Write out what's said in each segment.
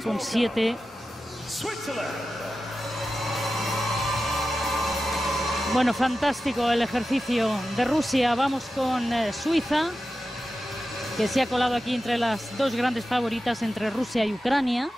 9,7. Bueno, fantástico el ejercicio de Rusia. Vamos con eh, Suiza, que se ha colado aquí entre las dos grandes favoritas entre Rusia y Ucrania.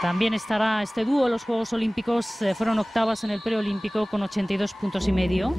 También estará este dúo. Los Juegos Olímpicos eh, fueron octavas en el preolímpico con 82 puntos y medio,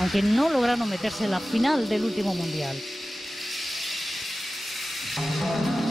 aunque no lograron meterse en la final del último mundial. Música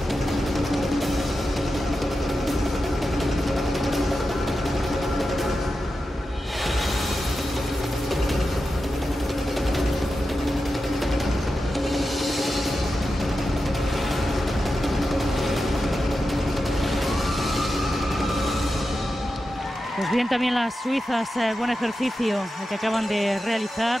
Pues bien, también las suizas, eh, buen ejercicio el que acaban de realizar.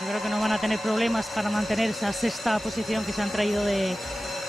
Yo creo que no van a tener problemas para mantener esa sexta posición que se han traído de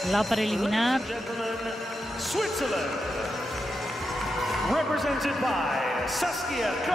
la preliminar.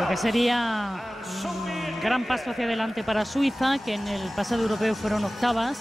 Lo que sería un gran paso hacia adelante para Suiza, que en el pasado europeo fueron octavas.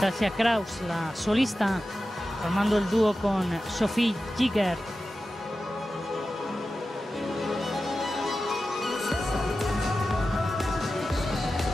Saskia Kraus, la solista, formando el dúo con Sophie Giger.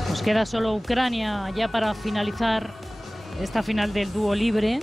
Nos queda solo Ucrania ya para finalizar esta final del dúo libre.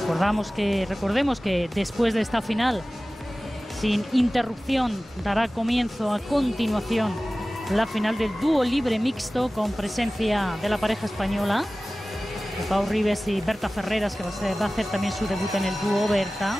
Recordamos que, recordemos que después de esta final, sin interrupción, dará comienzo a continuación la final del dúo libre mixto con presencia de la pareja española, de Pau Rives y Berta Ferreras, que va a, va a hacer también su debut en el dúo Berta.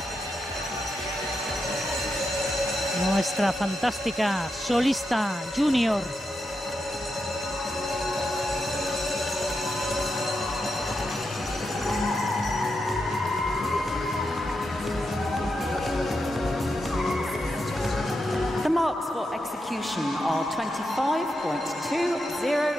Nuestra fantástica solista junior.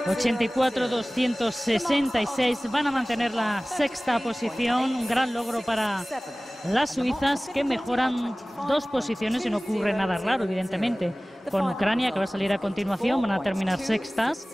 84-266 van a mantener la sexta posición, un gran logro para las suizas que mejoran dos posiciones y no ocurre nada raro, evidentemente. Con Ucrania, que va a salir a continuación, van a terminar sextas,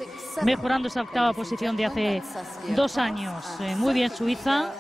mejorando esa octava posición de hace dos años. Eh, muy bien Suiza,